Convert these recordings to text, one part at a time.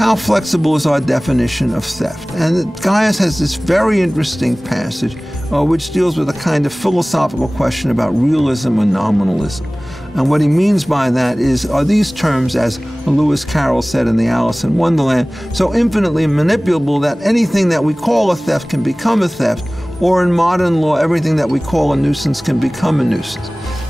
how flexible is our definition of theft? And Gaius has this very interesting passage uh, which deals with a kind of philosophical question about realism and nominalism. And what he means by that is, are these terms, as Lewis Carroll said in the Alice in Wonderland, so infinitely manipulable that anything that we call a theft can become a theft, or in modern law, everything that we call a nuisance can become a nuisance?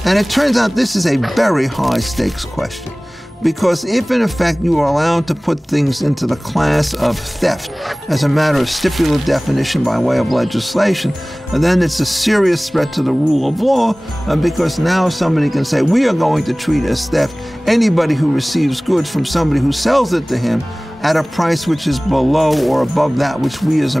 And it turns out this is a very high stakes question. Because if in effect you are allowed to put things into the class of theft as a matter of stipulative definition by way of legislation, then it's a serious threat to the rule of law uh, because now somebody can say, we are going to treat as theft anybody who receives goods from somebody who sells it to him at a price which is below or above that which we as a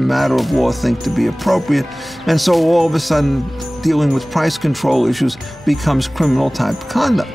matter of law think to be appropriate. And so all of a sudden, dealing with price control issues becomes criminal type conduct.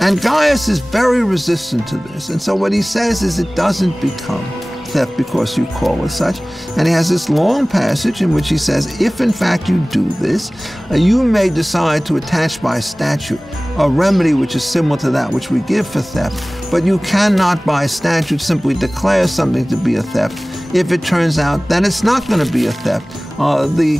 And Gaius is very resistant to this. And so what he says is it doesn't become theft because you call it such. And he has this long passage in which he says, if in fact you do this, uh, you may decide to attach by statute a remedy which is similar to that which we give for theft, but you cannot by statute simply declare something to be a theft if it turns out that it's not going to be a theft. Uh, the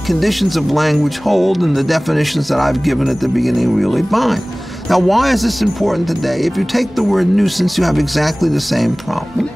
conditions of language hold and the definitions that I've given at the beginning really bind. Now, why is this important today? If you take the word nuisance, you have exactly the same problem.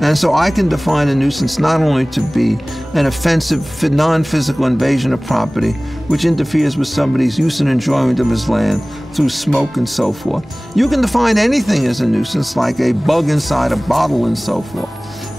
And so I can define a nuisance not only to be an offensive, non physical invasion of property, which interferes with somebody's use and enjoyment of his land through smoke and so forth. You can define anything as a nuisance, like a bug inside a bottle and so forth.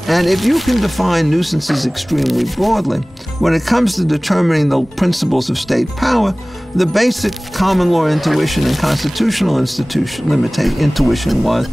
And if you can define nuisances extremely broadly, when it comes to determining the principles of state power, the basic common law intuition and constitutional institution limita- intuition was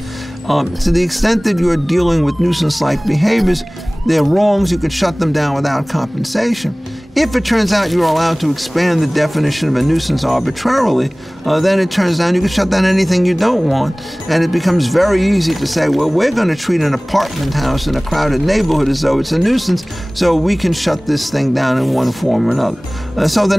um, to the extent that you're dealing with nuisance like behaviors, they're wrongs, you could shut them down without compensation. If it turns out you're allowed to expand the definition of a nuisance arbitrarily, uh, then it turns out you can shut down anything you don't want. And it becomes very easy to say, well, we're going to treat an apartment house in a crowded neighborhood as though it's a nuisance, so we can shut this thing down in one form or another. Uh, so the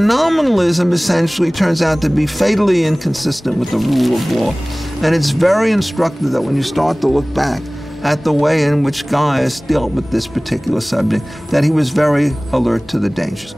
nominalism essentially turns out to be fatally inconsistent with the rule of law. And it's very instructive that when you start to look back, at the way in which Gaius dealt with this particular subject, that he was very alert to the dangers.